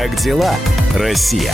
Как дела, Россия?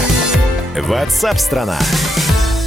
Ватсап-страна!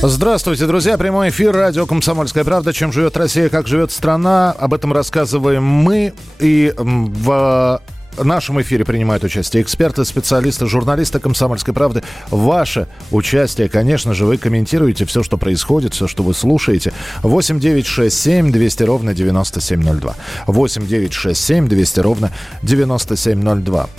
Здравствуйте, друзья. Прямой эфир радио «Комсомольская правда». Чем живет Россия, как живет страна. Об этом рассказываем мы. И в в нашем эфире принимают участие эксперты, специалисты, журналисты «Комсомольской правды». Ваше участие, конечно же, вы комментируете все, что происходит, все, что вы слушаете. 8 9 6 7 200 ровно 9702. 8 9 6 7 200 ровно 9702.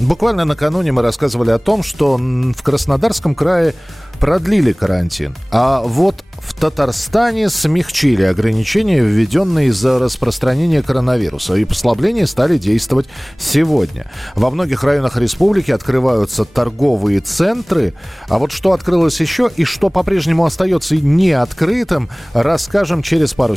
Буквально накануне мы рассказывали о том, что в Краснодарском крае продлили карантин. А вот в Татарстане смягчили ограничения, введенные из-за распространения коронавируса. И послабления стали действовать сегодня. Во многих районах республики открываются торговые центры. А вот что открылось еще и что по-прежнему остается не открытым, расскажем через пару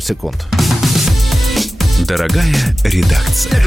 секунд. Дорогая редакция.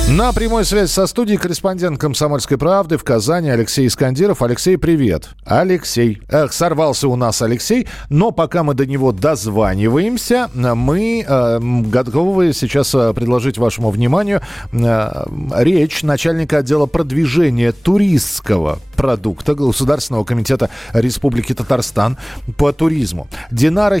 На прямой связи со студией корреспондент «Комсомольской правды» в Казани Алексей Искандиров. Алексей, привет. Алексей. Эх, сорвался у нас Алексей, но пока мы до него дозваниваемся, мы э, готовы сейчас э, предложить вашему вниманию э, речь начальника отдела продвижения туристского продукта Государственного комитета Республики Татарстан по туризму. Динара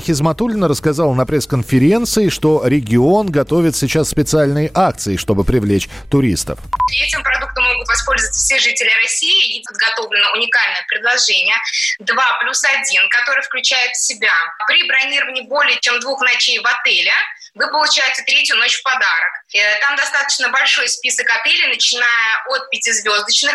Хизматулина рассказала на пресс-конференции, что регион готовит сейчас специальные акции, чтобы привлечь туристов. Этим продуктом могут воспользоваться все жители России. И подготовлено уникальное предложение 2 плюс 1, которое включает в себя при бронировании более чем двух ночей в отеле вы получаете третью ночь в подарок. Э, там достаточно большой список отелей, начиная от пятизвездочных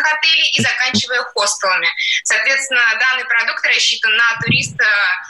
отелей и заканчивая хостелами. Соответственно, данный продукт рассчитан на туриста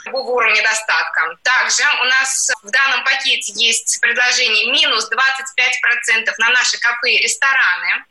любого уровня достатка. Также у нас в данном пакете есть предложение минус 25% на наши кафе и рестораны.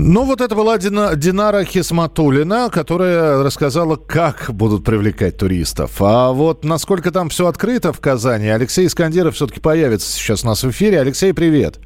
Ну, вот это была Дина, Динара Хисматулина, которая рассказала, как будут привлекать туристов. А вот насколько там все открыто в Казани, Алексей Искандеров все-таки появится сейчас у нас в эфире. Алексей, привет.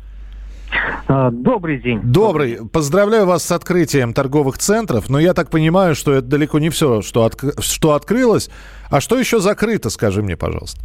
А, добрый день. Добрый. Поздравляю вас с открытием торговых центров. Но я так понимаю, что это далеко не все, что, от, что открылось. А что еще закрыто, скажи мне, пожалуйста.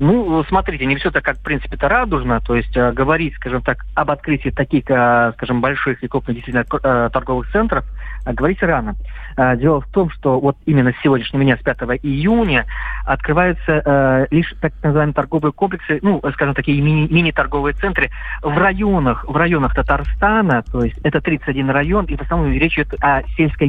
Ну, смотрите, не все так, как, в принципе, то радужно. То есть э, говорить, скажем так, об открытии таких, э, скажем, больших и крупных действительно э, торговых центров, э, говорить рано. Э, дело в том, что вот именно с сегодняшнего дня, с 5 июня, открываются э, лишь так называемые торговые комплексы, ну, скажем, такие мини- мини-торговые центры в районах, в районах Татарстана, то есть это 31 район, и в основном речь идет о сельской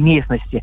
местности.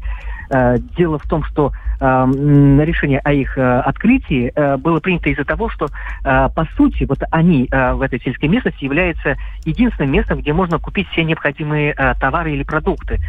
Э, дело в том, что э, решение о их э, открытии было принято из-за того, что, по сути, вот они в этой сельской местности являются единственным местом, где можно купить все необходимые товары или продукты.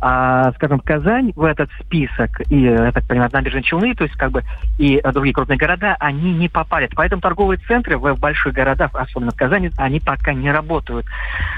А, скажем, Казань в этот список, и, я так понимаю, набережные Челны, то есть как бы и другие крупные города, они не попали. Поэтому торговые центры в больших городах, особенно в Казани, они пока не работают.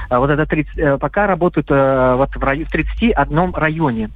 Вот это 30, пока работают вот в, районе, в 31 районе.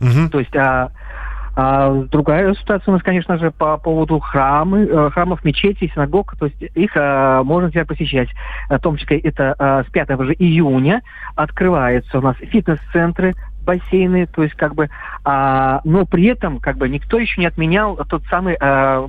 Угу. То есть а, а другая ситуация у нас, конечно же, по поводу храмы, э, храмов, мечетей, синагог. То есть их а, можно теперь посещать. В том числе это а, с 5 же июня открываются у нас фитнес-центры, бассейны, то есть как бы, а, но при этом как бы никто еще не отменял тот самый а,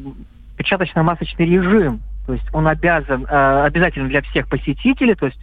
печаточно-масочный режим. То есть он обязан, а, обязательно для всех посетителей, то есть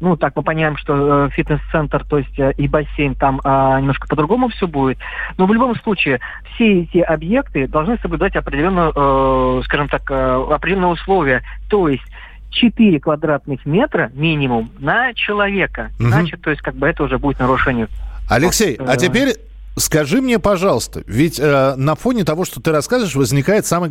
ну, так мы понимаем, что э, фитнес-центр, то есть э, и бассейн там э, немножко по-другому все будет. Но в любом случае, все эти объекты должны соблюдать определенную, э, скажем так, э, определенные условия. То есть 4 квадратных метра минимум на человека. Угу. Значит, то есть как бы это уже будет нарушение. Алексей, а теперь Скажи мне, пожалуйста, ведь э, на фоне того, что ты рассказываешь, возникает самый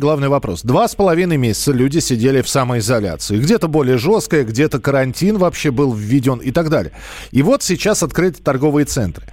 главный вопрос. Два с половиной месяца люди сидели в самоизоляции. Где-то более жесткая, где-то карантин вообще был введен и так далее. И вот сейчас открыты торговые центры.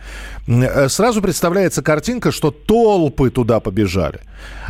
Э, сразу представляется картинка, что толпы туда побежали.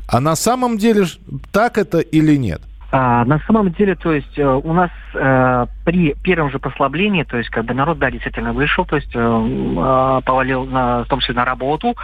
А на самом деле так это или нет? А, на самом деле, то есть э, у нас э, при первом же послаблении, то есть бы народ, да, действительно вышел, то есть э, э, повалил, на, в том числе на работу,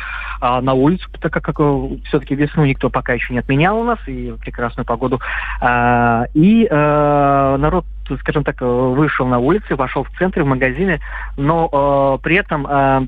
э, на улицу, так как, как э, все-таки весну никто пока еще не отменял у нас, и прекрасную погоду. Э, и э, народ скажем так, вышел на улицы, вошел в центры, в магазины, но э, при этом э,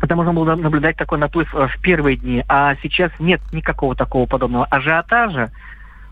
это можно было наблюдать такой наплыв в первые дни, а сейчас нет никакого такого подобного ажиотажа,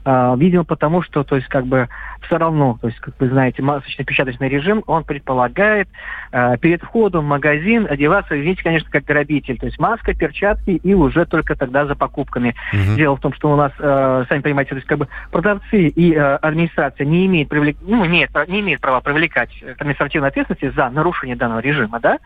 видимо, потому что, то есть, как бы, все равно, то есть, как вы знаете, масочно-печаточный режим, он предполагает э, перед входом в магазин одеваться, извините, конечно, как грабитель, то есть маска, перчатки и уже только тогда за покупками. Угу. Дело в том, что у нас, э, сами понимаете, то есть, как бы, продавцы и э, администрация не имеют, привлек... ну, имеет, не имеет права привлекать административной ответственности за нарушение данного режима, да,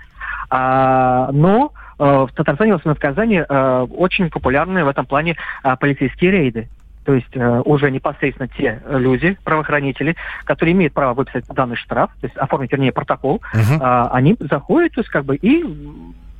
а, но э, в Татарстане, в Казани, э, очень популярны в этом плане э, полицейские рейды то есть э, уже непосредственно те люди, правоохранители, которые имеют право выписать данный штраф, то есть оформить, вернее, протокол, uh-huh. э, они заходят, то есть как бы и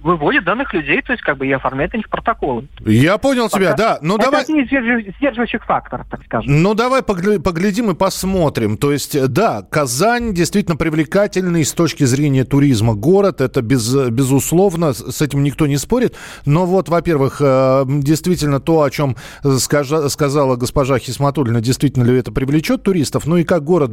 выводит данных людей, то есть как бы и оформляет их протоколы. Я понял Пока... тебя, да. Ну, Это давай... не сдерживающих фактор, так скажем. Ну давай поглядим и посмотрим. То есть, да, Казань действительно привлекательный с точки зрения туризма город. Это без, безусловно, с этим никто не спорит. Но вот, во-первых, э, действительно то, о чем скажа, сказала госпожа Хисматулина, действительно ли это привлечет туристов? Ну и как город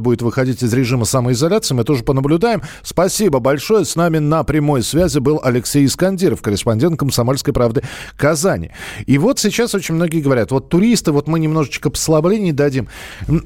будет выходить из режима самоизоляции, мы тоже понаблюдаем. Спасибо большое. С нами на прямой связи был Алексей Искандиров, корреспондент «Комсомольской правды» Казани. И вот сейчас очень многие говорят, вот туристы, вот мы немножечко послаблений дадим.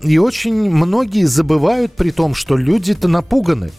И очень многие забывают при том, что люди-то напуганы.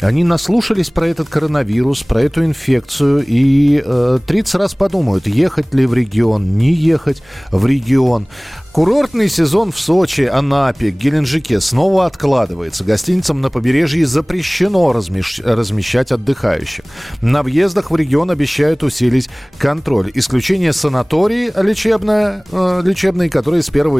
Они наслушались про этот коронавирус, про эту инфекцию и э, 30 раз подумают, ехать ли в регион, не ехать в регион. Курортный сезон в Сочи, Анапе, Геленджике снова откладывается. Гостиницам на побережье запрещено размещ... размещать отдыхающих. На въездах в регион обещают усилить контроль. Исключение санатории лечебное, э, лечебные, которые с 1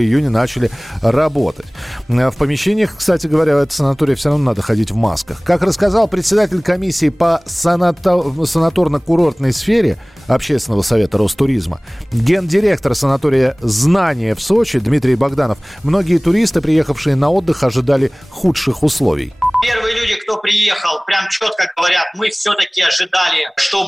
июня начали работать. Э, в помещениях, кстати говоря, в это санатории все равно надо ходить в масках. Как рассказал председатель комиссии по санато... санаторно-курортной сфере Общественного совета Ростуризма, гендиректор санатория «Знания» в Сочи Сочи Дмитрий Богданов. Многие туристы, приехавшие на отдых, ожидали худших условий. Первые люди, кто приехал, прям четко говорят, мы все-таки ожидали, что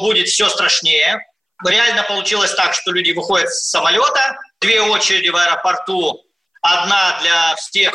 будет все страшнее. Реально получилось так, что люди выходят с самолета, две очереди в аэропорту, одна для всех,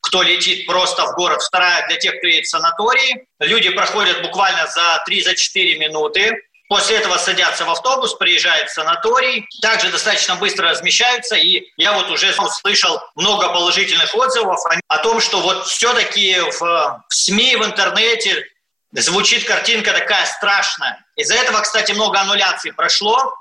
кто летит просто в город, вторая для тех, кто едет в санатории. Люди проходят буквально за 3-4 минуты. После этого садятся в автобус, приезжают в санаторий, также достаточно быстро размещаются. И я вот уже услышал много положительных отзывов о том, что вот все-таки в, в СМИ, в интернете звучит картинка такая страшная. Из-за этого, кстати, много аннуляций прошло.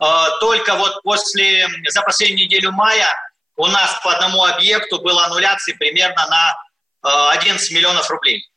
Э, только вот после, за последнюю неделю мая у нас по одному объекту было аннуляции примерно на 11 э, миллионов рублей.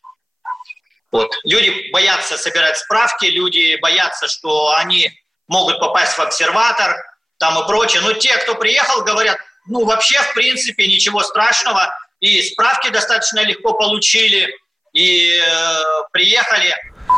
Вот. Люди боятся собирать справки, люди боятся, что они могут попасть в обсерватор там и прочее. Но те, кто приехал, говорят, ну вообще в принципе ничего страшного, и справки достаточно легко получили, и э, приехали.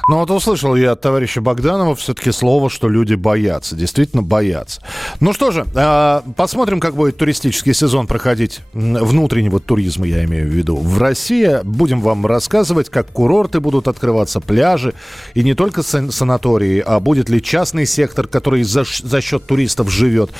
Ну вот услышал я от товарища Богданова все-таки слово, что люди боятся. Действительно боятся. Ну что же, а, посмотрим, как будет туристический сезон проходить, внутреннего туризма я имею в виду. В России будем вам рассказывать, как курорты будут открываться, пляжи. И не только санатории, а будет ли частный сектор, который за, за счет туристов живет,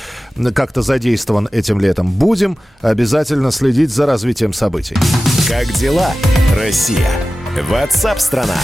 как-то задействован этим летом. Будем обязательно следить за развитием событий. Как дела, Россия? Ватсап-страна!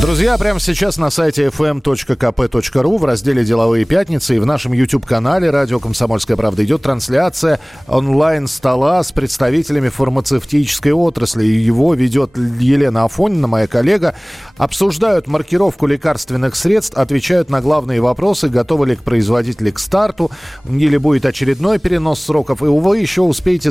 Друзья, прямо сейчас на сайте fm.kp.ru в разделе «Деловые пятницы» и в нашем YouTube-канале «Радио Комсомольская правда» идет трансляция онлайн-стола с представителями фармацевтической отрасли. Его ведет Елена Афонина, моя коллега. Обсуждают маркировку лекарственных средств, отвечают на главные вопросы, готовы ли к производители к старту, или будет очередной перенос сроков. И, увы, еще успеете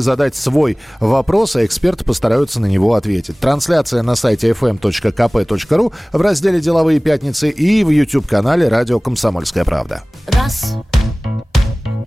задать свой вопрос, а эксперты постараются на него ответить. Трансляция на сайте fm.kp.ru в разделе «Деловые пятницы» и в YouTube-канале «Радио Комсомольская правда». Раз,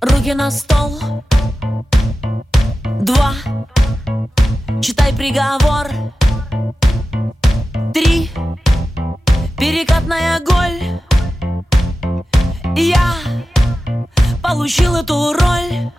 руки на стол. Два, читай приговор. Три, перекатная голь. Я получил эту роль.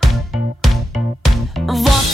Вот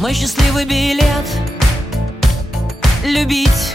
мой счастливый билет. Любить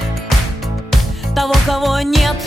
того, кого нет.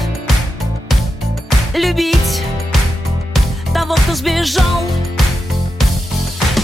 Любить того, кто сбежал.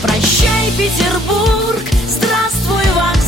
Прощай, Петербург, здравствуй, вокзал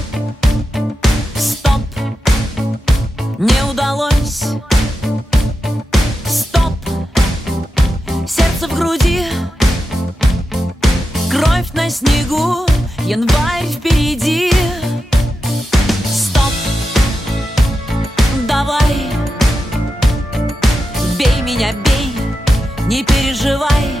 не переживай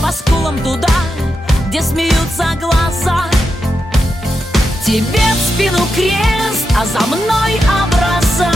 По скулам туда, где смеются глаза Тебе в спину крест, а за мной образа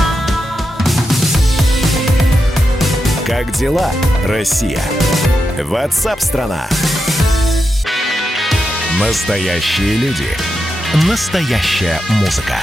Как дела, Россия? Ватсап-страна! Настоящие люди. Настоящая музыка.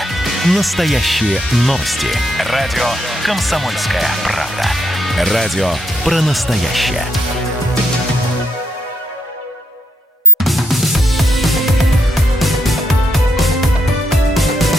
Настоящие новости. Радио «Комсомольская правда». Радио про настоящее.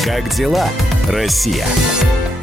Как дела, Россия?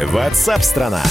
Ватсап-страна!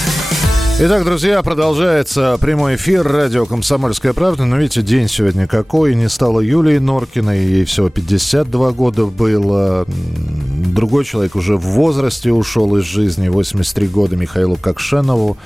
Итак, друзья, продолжается прямой эфир радио «Комсомольская правда». Но видите, день сегодня какой. Не стало Юлии Норкиной, ей всего 52 года было. Другой человек уже в возрасте ушел из жизни, 83 года, Михаилу Кокшенову.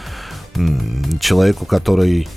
Человеку, который,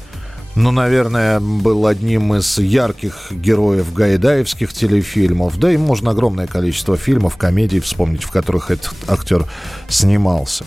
ну, наверное, был одним из ярких героев гайдаевских телефильмов. Да и можно огромное количество фильмов, комедий вспомнить, в которых этот актер снимался.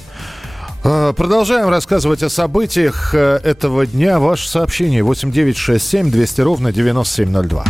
А, Продолжаем рассказывать о событиях э, этого дня. Ваше сообщение 8967 200 ровно 9702.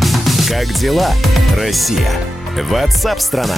Как дела, Россия? Ватсап-страна!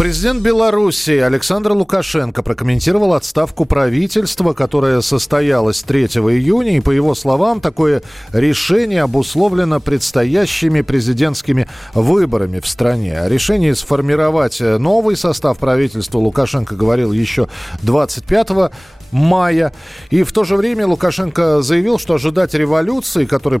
Президент Беларуси Александр Лукашенко прокомментировал отставку правительства, которое состоялось 3 июня. И, по его словам, такое решение обусловлено предстоящими президентскими выборами в стране. О решении сформировать новый состав правительства Лукашенко говорил еще 25 мая. И в то же время Лукашенко заявил, что ожидать революции, которая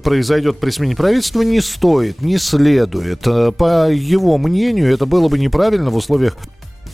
произойдет при смене правительства, не стоит, не следует. Э, По его мнению, это было бы неправильно в условиях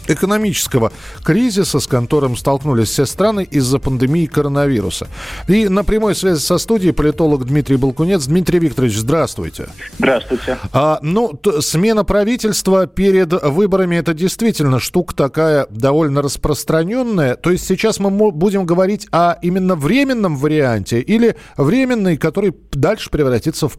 экономического кризиса, с которым столкнулись все страны из-за пандемии коронавируса. И на прямой связи со студией политолог Дмитрий Балкунец. Дмитрий Викторович, здравствуйте. Здравствуйте. А, ну, т- смена правительства перед выборами это действительно штука такая довольно распространенная. То есть сейчас мы будем говорить о именно временном варианте или временный, который дальше превратится в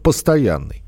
постоянный?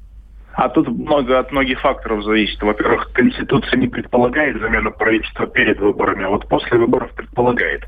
А тут много от многих факторов зависит. Во-первых, Конституция не предполагает замену правительства перед выборами, а вот после выборов предполагает.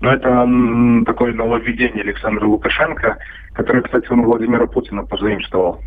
Но это такое нововведение Александра Лукашенко, которое, кстати, он Владимира Путина позаимствовал.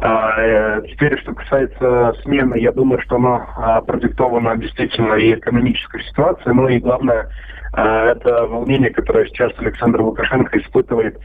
А, э, теперь, что касается смены, я думаю, что оно а, продиктовано действительно и экономической ситуацией, ну и главное, а, это волнение, которое сейчас Александр Лукашенко испытывает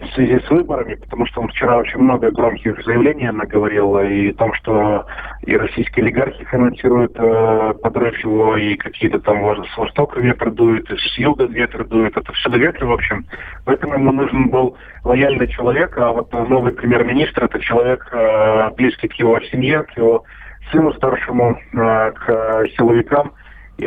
в связи с выборами, потому что он вчера очень много громких заявлений наговорил и о том, что и российские олигархи финансируют э, подрыв его, и какие-то там вот с востока ветер дует, и с юга ветер дует, это все до ветра, в общем. Поэтому ему нужен был лояльный человек, а вот новый премьер-министр это человек э, близкий к его семье, к его сыну старшему, э, к силовикам. И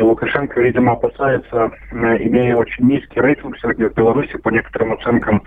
Лукашенко, видимо, опасается, э, имея очень низкий рейтинг сегодня в Беларуси, по некоторым оценкам,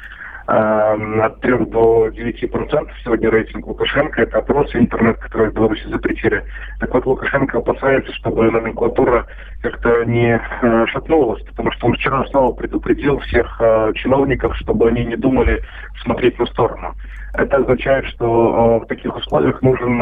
от 3 до 9 процентов сегодня рейтинг Лукашенко. Это опрос интернет, который в Беларуси запретили. Так вот, Лукашенко опасается, чтобы номенклатура как-то не э, шатнулась, потому что он вчера снова предупредил всех э, чиновников, чтобы они не думали смотреть на сторону. Это означает, что э, в таких условиях нужен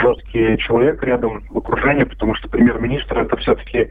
жесткий человек рядом в окружении, потому что премьер-министр это все-таки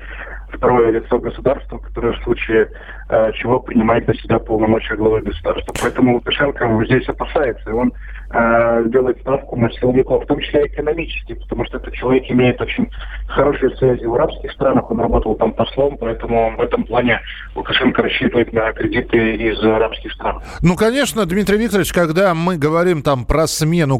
второе лицо государства, которое в случае э, чего принимает на себя полномочия главы государства. Поэтому Лукашенко здесь опасается, и он э, делает ставку на силовиков, в том числе экономически, потому что этот человек имеет очень хорошие связи в арабских странах, он работал там послом, поэтому в этом плане Лукашенко рассчитывает на кредиты из арабских стран. Ну, конечно, Дмитрий Викторович, когда мы говорим там про смену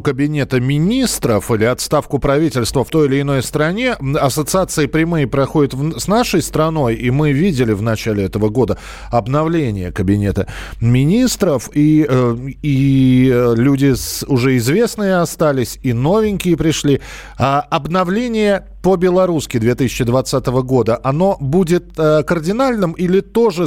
кабинета министров или отставку правительства в той или иной стране, ассоциации прямые проходят в- с нашей страной, и мы видели в начале этого года обновление кабинета министров, и, э, и люди с- уже известные остались, и новенькие пришли. А обновление по-белорусски 2020 года, оно будет э, кардинальным или тоже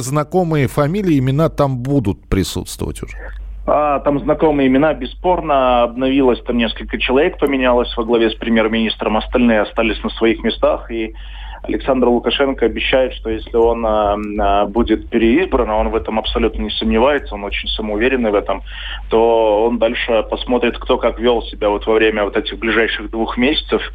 знакомые фамилии, имена там будут присутствовать уже? А, там знакомые имена, бесспорно, обновилось там несколько человек, поменялось во главе с премьер-министром, остальные остались на своих местах, и Александр Лукашенко обещает, что если он э, будет переизбран, а он в этом абсолютно не сомневается, он очень самоуверенный в этом, то он дальше посмотрит, кто как вел себя вот во время вот этих ближайших двух месяцев, и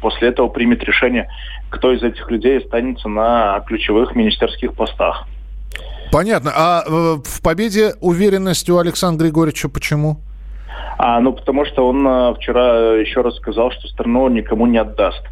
после этого примет решение, кто из этих людей останется на ключевых министерских постах. Понятно. А э, в победе уверенность у Александра Григорьевича почему? А, ну, потому что он а, вчера еще раз сказал, что страну никому не отдаст.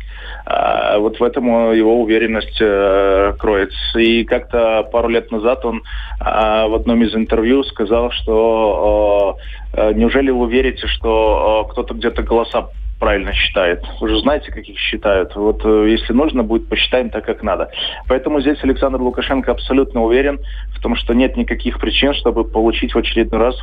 А, вот в этом его уверенность а, кроется. И как-то пару лет назад он а, в одном из интервью сказал, что а, неужели вы верите, что а, кто-то где-то голоса правильно считает. Вы же знаете, как их считают. Вот э, если нужно будет, посчитаем так, как надо. Поэтому здесь Александр Лукашенко абсолютно уверен в том, что нет никаких причин, чтобы получить в очередной раз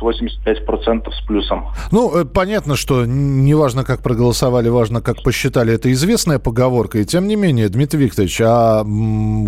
85% с плюсом. Ну, э, понятно, что не важно, как проголосовали, важно, как посчитали. Это известная поговорка. И тем не менее, Дмитрий Викторович, а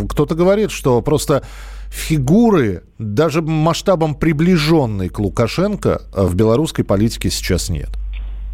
кто-то говорит, что просто фигуры даже масштабом приближенной к Лукашенко в белорусской политике сейчас нет.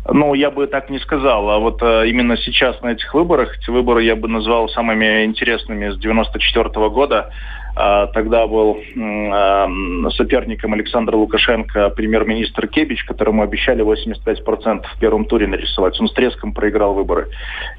Ну, я бы так не сказал. А вот э, именно сейчас на этих выборах, эти выборы я бы назвал самыми интересными с 94 -го года. Э, тогда был э, соперником Александра Лукашенко премьер-министр Кебич, которому обещали 85% в первом туре нарисовать. Он с треском проиграл выборы.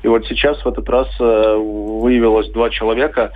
И вот сейчас в этот раз э, выявилось два человека,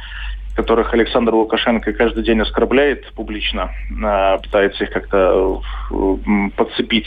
которых Александр Лукашенко каждый день оскорбляет публично, а, пытается их как-то э, подцепить.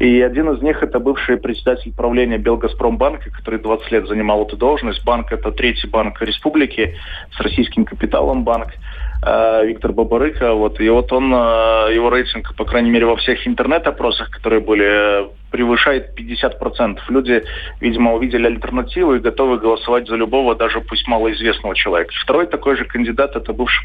И один из них это бывший председатель правления Белгазпромбанка, который 20 лет занимал эту должность. Банк это третий банк республики с российским капиталом банк. Э, Виктор Бабарыка. Вот, и вот он, э, его рейтинг, по крайней мере, во всех интернет-опросах, которые были, превышает 50%. Люди, видимо, увидели альтернативу и готовы голосовать за любого, даже пусть малоизвестного человека. Второй такой же кандидат – это бывший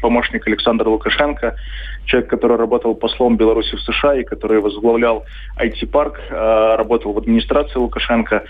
помощник Александра Лукашенко, человек, который работал послом Беларуси в США и который возглавлял IT-парк, э, работал в администрации Лукашенко.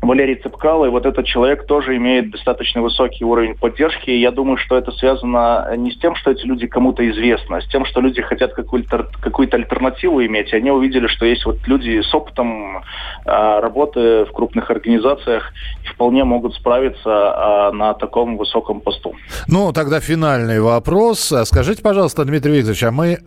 Валерий Цепкало, и вот этот человек тоже имеет достаточно высокий уровень поддержки. И я думаю, что это связано не с тем, что эти люди кому-то известны, а с тем, что люди хотят какую-то какую альтернативу иметь. И они увидели, что есть вот люди с опытом э, работы в крупных организациях и вполне могут справиться э, на таком высоком посту. Ну, тогда финальный вопрос. Скажите, пожалуйста, Дмитрий Викторович, а мы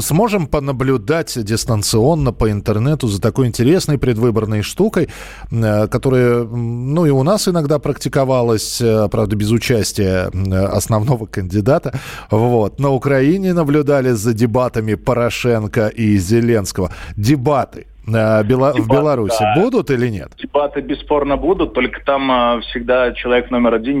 сможем понаблюдать дистанционно по интернету за такой интересной предвыборной штукой, э, которая ну и у нас иногда практиковалось, э, правда, без участия основного кандидата. Вот. На Украине наблюдали за дебатами Порошенко и Зеленского. Дебаты Э, Бела... Дебаты, в Беларуси да. будут или нет? Дебаты бесспорно будут, только там а, всегда человек номер один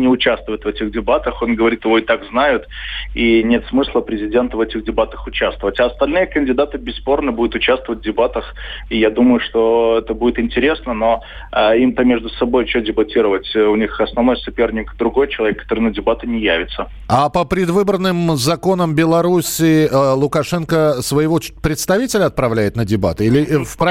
не участвует в этих дебатах. Он говорит, его и так знают, и нет смысла президента в этих дебатах участвовать. А остальные кандидаты бесспорно будут участвовать в дебатах, и я думаю, что это будет интересно, но а, им-то между собой что дебатировать? У них основной соперник другой человек, который на дебаты не явится. А по предвыборным законам Беларуси э, Лукашенко своего представителя отправляет на дебаты? Или в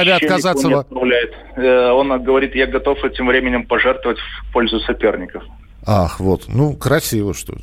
вправе отказаться... Не отправляет. Э, он говорит, я готов этим временем пожертвовать в пользу соперников. Ах, вот. Ну, красиво, что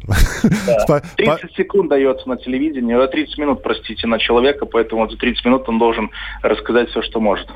да. 30 секунд дается на телевидении, 30 минут, простите, на человека, поэтому за 30 минут он должен рассказать все, что может.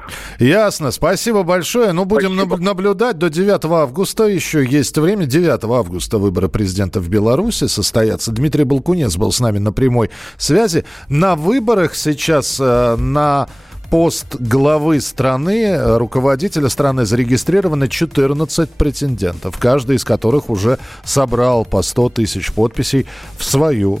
Ясно. Спасибо большое. Ну, будем Спасибо. наблюдать. До 9 августа еще есть время. 9 августа выборы президента в Беларуси состоятся. Дмитрий Балкунец был с нами на прямой связи. На выборах сейчас э, на пост главы страны, руководителя страны, зарегистрировано 14 претендентов, каждый из которых уже собрал по 100 тысяч подписей в свою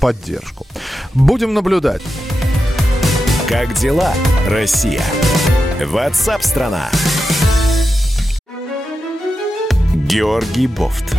поддержку. Будем наблюдать. Как дела, Россия? Ватсап-страна! Георгий Бофт.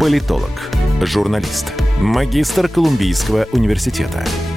Политолог, журналист, магистр Колумбийского университета –